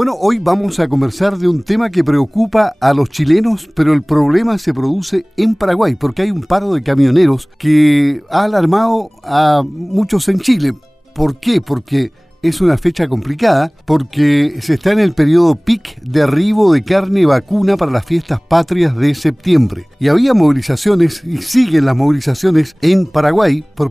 Bueno, hoy vamos a conversar de un tema que preocupa a los chilenos, pero el problema se produce en Paraguay, porque hay un paro de camioneros que ha alarmado a muchos en Chile. ¿Por qué? Porque es una fecha complicada porque se está en el periodo pic de arribo de carne vacuna para las fiestas patrias de septiembre. Y había movilizaciones y siguen las movilizaciones en Paraguay por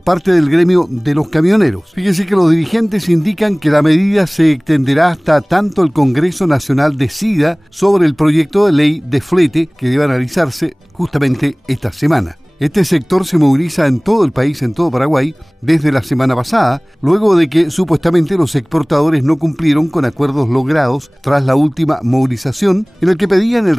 parte del gremio de los camioneros. Fíjense que los dirigentes indican que la medida se extenderá hasta tanto el Congreso Nacional decida sobre el proyecto de ley de flete que debe analizarse justamente esta semana. Este sector se moviliza en todo el país, en todo Paraguay, desde la semana pasada, luego de que supuestamente los exportadores no cumplieron con acuerdos logrados tras la última movilización, en el que pedían el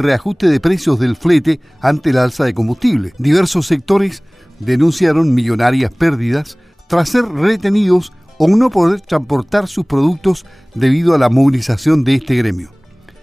reajuste de precios del flete ante la alza de combustible. Diversos sectores denunciaron millonarias pérdidas tras ser retenidos o no poder transportar sus productos debido a la movilización de este gremio.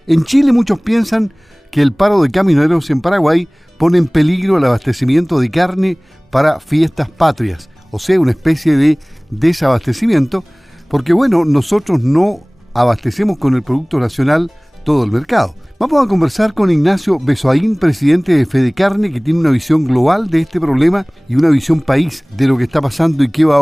En Chile muchos piensan que el paro de camioneros en Paraguay pone en peligro el abastecimiento de carne para fiestas patrias, o sea, una especie de desabastecimiento, porque bueno, nosotros no abastecemos con el producto nacional todo el mercado. Vamos a conversar con Ignacio Besoaín, presidente de Fede Carne, que tiene una visión global de este problema y una visión país de lo que está pasando y qué va a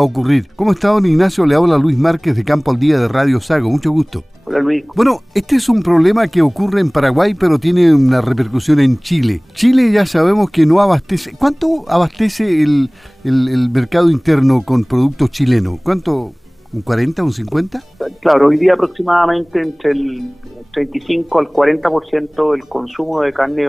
ocurrir. ¿Cómo está, don Ignacio? Le habla Luis Márquez de Campo al Día de Radio Sago. Mucho gusto. Hola Luis. Bueno, este es un problema que ocurre en Paraguay, pero tiene una repercusión en Chile. Chile ya sabemos que no abastece. ¿Cuánto abastece el, el mercado interno con productos chilenos? ¿Cuánto? ¿Un 40, un 50? Claro, hoy día aproximadamente entre el 35 al 40% del consumo de carne de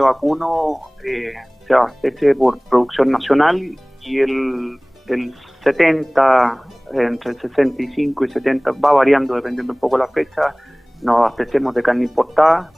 vacuno eh, se abastece por producción nacional y el, el 70, entre el 65 y 70, va variando dependiendo un poco la fecha, nos abastecemos de carne importada,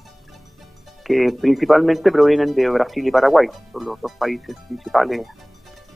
que principalmente provienen de Brasil y Paraguay, son los dos países principales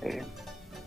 eh,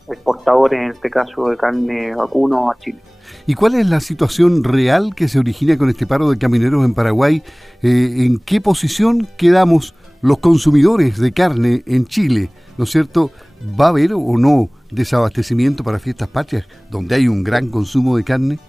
exportadores, en este caso de carne vacuno a Chile. ¿Y cuál es la situación real que se origina con este paro de camioneros en Paraguay? Eh, ¿En qué posición quedamos los consumidores de carne en Chile? ¿No es cierto? ¿Va a haber o no desabastecimiento para fiestas patrias donde hay un gran consumo de carne?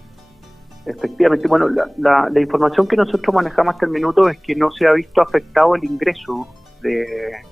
Efectivamente, bueno, la, información que nosotros manejamos hasta el minuto es que no se ha visto afectado el ingreso de,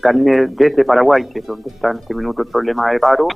carne desde Paraguay, que es donde está en este minuto el problema de paro,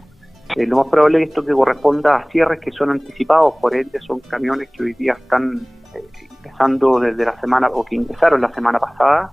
eh, lo más probable es esto que corresponda a cierres que son anticipados, por ende son camiones que hoy día están empezando desde la semana o que ingresaron la semana pasada.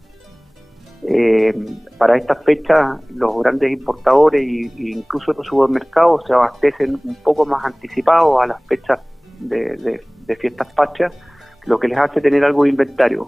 Eh, para estas fechas los grandes importadores e incluso los supermercados se abastecen un poco más anticipados a las fechas de, fiestas patrias, lo que les hace tener algo de inventario.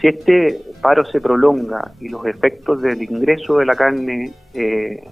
Si este paro se prolonga y los efectos del ingreso de la carne eh,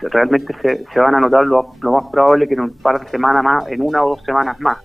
realmente se, se van a notar lo, más probable que en un par de semanas más, en una o dos semanas más.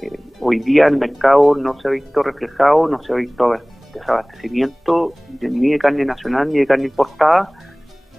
Eh, hoy día el mercado no se ha visto reflejado, no se ha visto desabastecimiento ni de carne nacional ni de carne importada,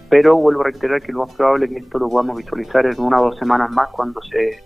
pero vuelvo a reiterar que lo más probable es que esto lo podamos visualizar en una o dos semanas más cuando se,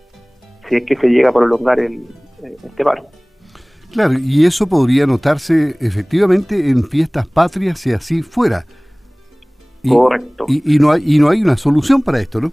si es que se llega a prolongar el, este paro. Claro, y eso podría notarse efectivamente en fiestas patrias si así fuera. Correcto. Y, no hay, y no hay una solución para esto, ¿no?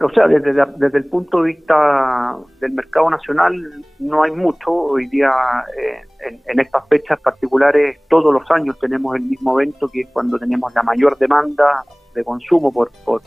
O sea, desde, desde el punto de vista del mercado nacional no hay mucho. Hoy día, eh, en, estas fechas particulares, todos los años tenemos el mismo evento, que es cuando tenemos la mayor demanda de consumo por, por,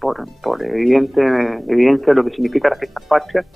por, evidente, evidencia de lo que significa las fiestas patrias,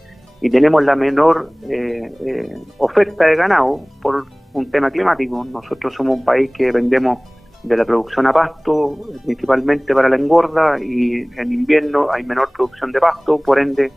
y tenemos la menor eh, eh, oferta de ganado por un tema climático. Nosotros somos un país que vendemos de la producción a pasto, principalmente para la engorda, y en invierno hay menor producción de pasto, por ende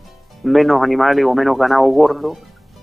menos animales o menos ganado gordo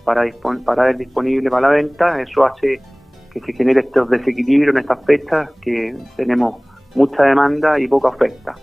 para, para ver disponible para la venta. Eso hace que se genere estos desequilibrios en estas fechas, que tenemos mucha demanda y poca oferta,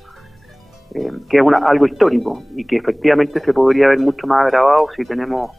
eh, que es una, algo histórico y que efectivamente se podría ver mucho más agravado si tenemos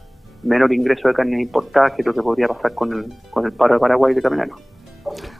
menor ingreso de carnes importadas, que lo que podría pasar con el, con el paro de Paraguay de camioneros.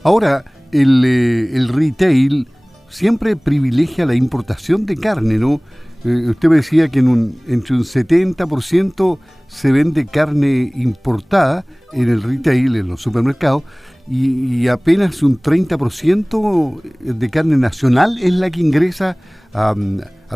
Ahora, el, eh, el retail siempre privilegia la importación de carne, ¿no? Eh, usted me decía que en un, entre un 70% se vende carne importada en el retail, en los supermercados, y, apenas un 30% de carne nacional es la que ingresa a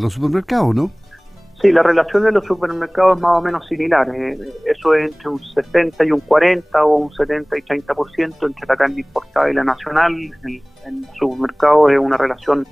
los supermercados, ¿no? Sí, la relación de los supermercados es más o menos similar. Eh, eso es entre un 60 y un 40 o un 70 y 30% entre la carne importada y la nacional. En, en los supermercados es una relación,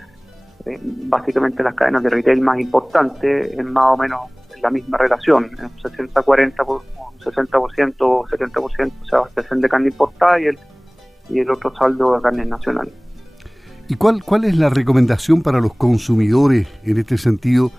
eh, básicamente las cadenas de retail más importantes, es más o menos la misma relación. Un 60-40, 60% o 70% se abastecen de carne importada y el, y el otro saldo de carne nacional. ¿Y cuál, cuál es la recomendación para los consumidores en este sentido?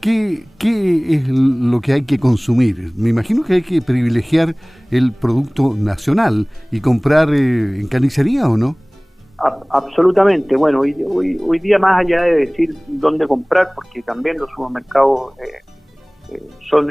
¿Qué, ¿Qué es lo que hay que consumir? Me imagino que hay que privilegiar el producto nacional y comprar eh, en carnicería o no? absolutamente. Bueno, hoy, hoy, día más allá de decir dónde comprar, porque también los supermercados eh, eh, son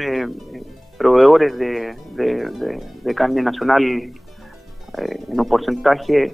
proveedores de, de, carne nacional en un porcentaje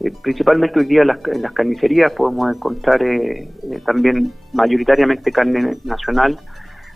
eh, principalmente hoy día en las, carnicerías podemos encontrar eh, eh, también mayoritariamente carne nacional,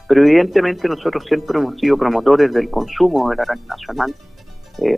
pero evidentemente nosotros siempre hemos sido promotores del consumo de la carne nacional.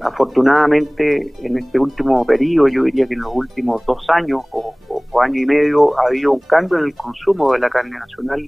afortunadamente en este último periodo, yo diría que en los últimos dos años o, año y medio ha habido un cambio en el consumo de la carne nacional.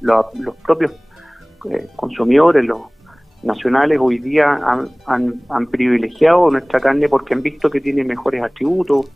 los propios consumidores, los nacionales hoy día han, privilegiado nuestra carne porque han visto que tiene mejores atributos,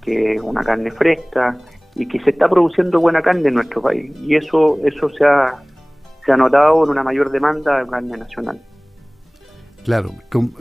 que es una carne fresca y que se está produciendo buena carne en nuestro país. Y eso, eso se, ha, se ha notado en una mayor demanda de carne nacional. Claro,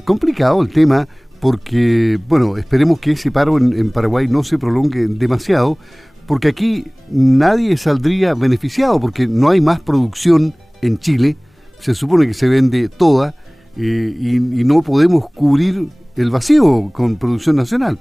complicado el tema porque, bueno, esperemos que ese paro en Paraguay no se prolongue demasiado, porque aquí nadie saldría beneficiado, porque no hay más producción en Chile se supone que se vende toda eh, y, no podemos cubrir el vacío con producción nacional.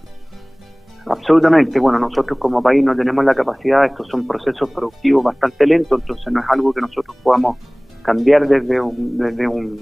Absolutamente. Bueno, nosotros como país no tenemos la capacidad, estos son procesos productivos bastante lentos, entonces no es algo que nosotros podamos cambiar desde un, desde un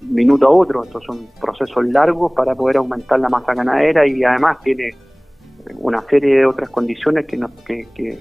minuto a otro. Estos son procesos largos para poder aumentar la masa ganadera y además tiene una serie de otras condiciones que, nos, que, que,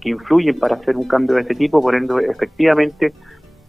que influyen para hacer un cambio de este tipo, por ende, efectivamente,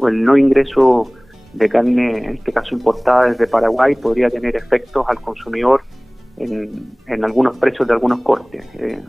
el no ingreso de carne, en este caso importada desde Paraguay, podría tener efectos al consumidor en, algunos precios de algunos cortes. Eh,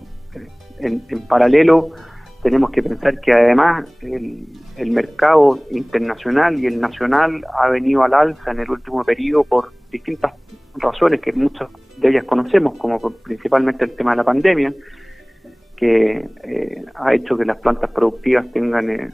en, paralelo, tenemos que pensar que además el, el, mercado internacional y el nacional ha venido al alza en el último periodo por distintas razones que muchas de ellas conocemos, como principalmente el tema de la pandemia, que eh, ha hecho que las plantas productivas tengan eh,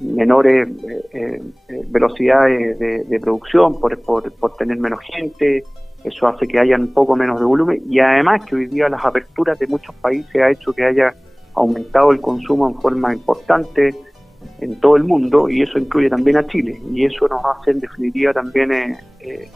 menores eh, eh, velocidades de, producción por, por, tener menos gente, eso hace que haya un poco menos de volumen y además que hoy día las aperturas de muchos países ha hecho que haya aumentado el consumo en forma importante en todo el mundo y eso incluye también a Chile y eso nos hace en definitiva también eh,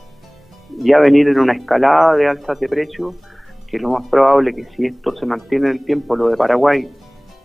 ya venir en una escalada de alzas de precios que lo más probable que si esto se mantiene en el tiempo, lo de Paraguay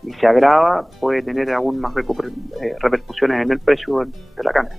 y se agrava, puede tener aún más eh, repercusiones en el precio de la carne.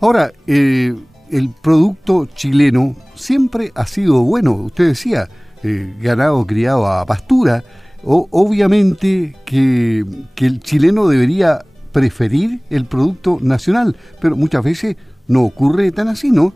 Ahora, eh, el producto chileno siempre ha sido bueno, usted decía, eh, ganado criado a pastura, o, obviamente que, que el chileno debería preferir el producto nacional, pero muchas veces no ocurre tan así, ¿no?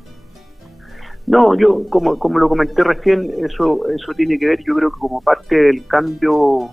No, yo como, como lo comenté recién, eso, eso tiene que ver, yo creo que como parte del cambio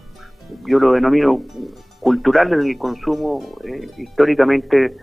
yo lo denomino cultural en el consumo. Eh, históricamente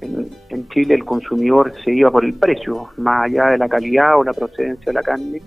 en, Chile el consumidor se iba por el precio, más allá de la calidad o la procedencia de la carne.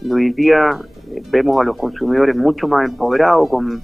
Y hoy día eh, vemos a los consumidores mucho más empoderados, con,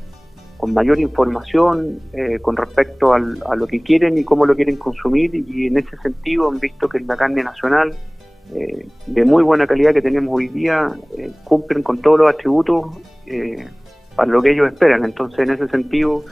mayor información eh, con respecto a lo que quieren y cómo lo quieren consumir. Y en ese sentido han visto que la carne nacional, de muy buena calidad que tenemos hoy día, cumplen con todos los atributos para lo que ellos esperan. Entonces, en ese sentido,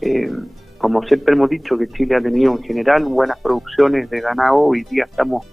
eh, como siempre hemos dicho que Chile ha tenido en general buenas producciones de ganado, hoy día estamos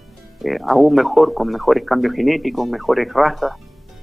eh, aún mejor, con mejores cambios genéticos, mejores razas,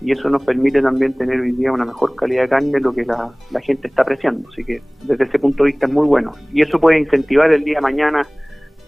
y eso nos permite también tener hoy día una mejor calidad de carne, lo que la, gente está apreciando. Así que desde ese punto de vista es muy bueno. Y eso puede incentivar el día de mañana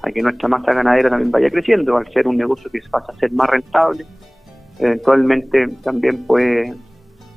a que nuestra masa ganadera también vaya creciendo, al ser un negocio que pasa a ser más rentable, eventualmente también puede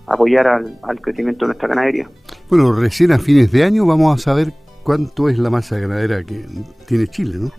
apoyar al, crecimiento de nuestra ganadería. Bueno, recién a fines de año vamos a saber cuánto es la masa ganadera que tiene Chile, ¿no?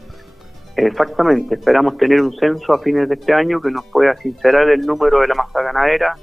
Exactamente, esperamos tener un censo a fines de este año que nos pueda sincerar el número de la masa ganadera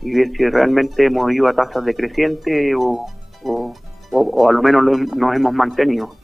y ver si realmente hemos ido a tasas decrecientes o, o, o, a lo menos nos hemos mantenido.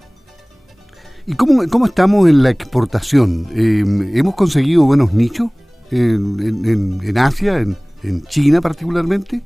¿Y cómo, cómo estamos en la exportación? Eh, ¿Hemos conseguido buenos nichos en, en, Asia, en, en, China particularmente?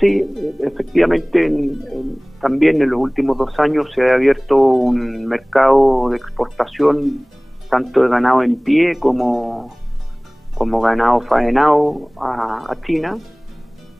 Sí, efectivamente, también en los últimos dos años se ha abierto un mercado de exportación tanto de ganado en pie como, como ganado faenado a, China.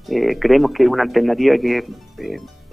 Eh, creemos que es una alternativa que es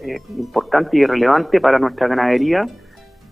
eh, importante y relevante para nuestra ganadería.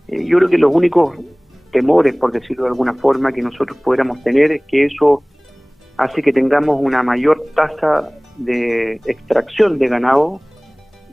Eh, yo creo que los únicos temores, por decirlo de alguna forma, que nosotros pudiéramos tener es que eso hace que tengamos una mayor tasa de extracción de ganado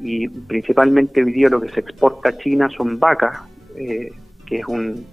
y principalmente hoy día lo que se exporta a China son vacas, que es un,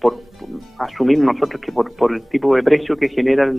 por, asumimos nosotros que por, por el tipo de precio que genera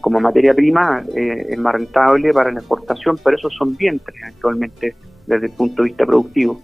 como materia prima eh, es más rentable para la exportación, pero esos son vientres actualmente desde el punto de vista productivo.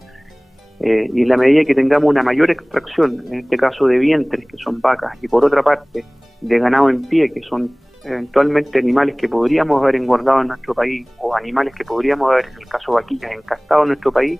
Eh, y en la medida que tengamos una mayor extracción, en este caso de vientres, que son vacas, y por otra parte de ganado en pie, que son eventualmente animales que podríamos haber engordado en nuestro país, o animales que podríamos haber, en el caso de vaquillas, encastado en nuestro país,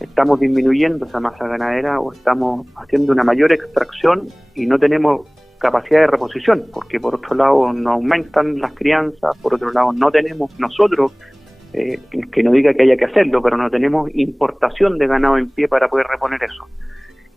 estamos disminuyendo esa masa ganadera o estamos haciendo una mayor extracción y no tenemos capacidad de reposición, porque por otro lado no aumentan las crianzas, por otro lado no tenemos nosotros, eh, que no diga que haya que hacerlo, pero no tenemos importación de ganado en pie para poder reponer eso.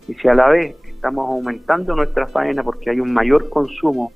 Y si a la vez estamos aumentando nuestra faena porque hay un mayor consumo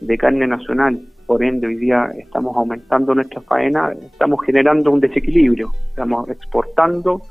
de carne nacional, por ende hoy día estamos aumentando nuestra faena, estamos generando un desequilibrio, estamos exportando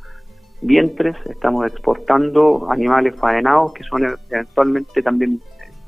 vientres, estamos exportando animales faenados que son eventualmente también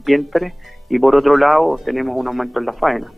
vientres y por otro lado tenemos un aumento en la faena.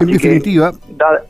En definitiva,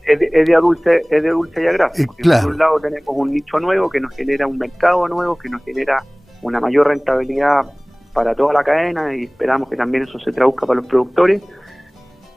es, de, dulce es de dulce y a grasa. Eh, por un lado tenemos un nicho nuevo que nos genera un mercado nuevo, que nos genera una mayor rentabilidad para toda la cadena y esperamos que también eso se traduzca para los productores,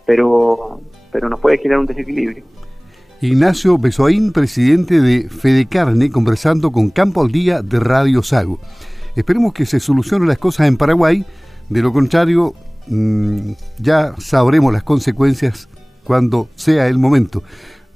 pero, pero nos puede generar un desequilibrio. Ignacio Besoaín, presidente de Fede Carne, conversando con Campo al Día de Radio Sago. Esperemos que se solucionen las cosas en Paraguay, de lo contrario mm, ya sabremos las consecuencias cuando sea el momento.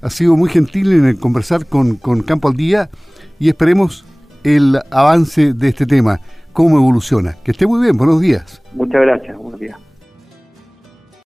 Ha sido muy gentil en el conversar con, con Campo al Día y esperemos el avance de este tema, cómo evoluciona. Que esté muy bien, buenos días. Muchas gracias, buenos días.